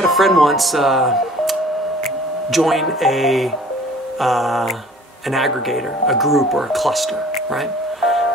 had a friend once uh, join a uh, an aggregator, a group or a cluster, right?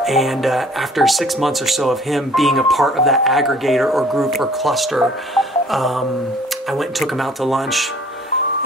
And uh, after six months or so of him being a part of that aggregator or group or cluster, um, I went and took him out to lunch,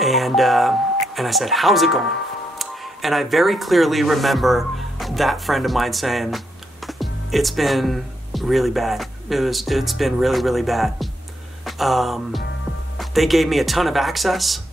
and uh, and I said, "How's it going?" And I very clearly remember that friend of mine saying, "It's been really bad. It was. It's been really, really bad." Um, they gave me a ton of access,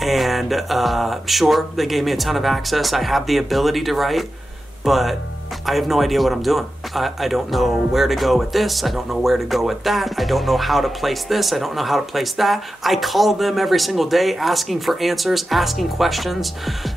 and uh, sure, they gave me a ton of access. I have the ability to write, but I have no idea what I'm doing. I, I, don't know where to go with this. I don't know where to go with that. I don't know how to place this. I don't know how to place that. I call them every single day asking for answers, asking questions,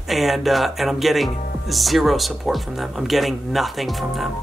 and, uh, and I'm getting zero support from them. I'm getting nothing from them.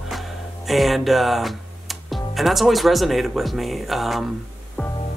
And, uh, and that's always resonated with me. Um,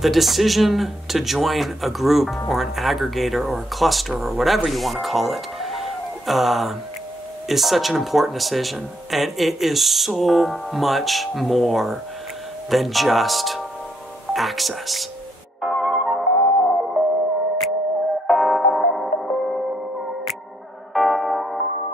the decision to join a group or an aggregator or a cluster or whatever you want to call it. Uh, is such an important decision. And it is so much more than just access.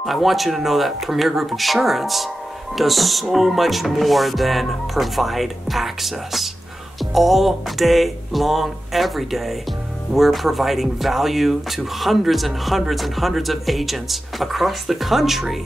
I want you to know that Premier Group Insurance does so much more than provide access. All day long, every day, we're providing value to hundreds and hundreds and hundreds of agents across the country.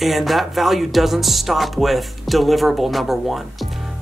And that value doesn't stop with deliverable number one.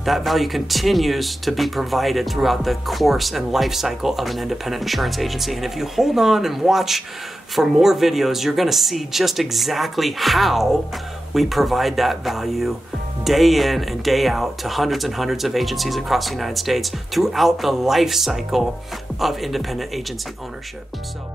That value continues to be provided throughout the course and life cycle of an independent insurance agency. And if you hold on and watch for more videos, you're going to see just exactly how we provide that value day in and day out to hundreds and hundreds of agencies across the United States throughout the life cycle of independent agency ownership. So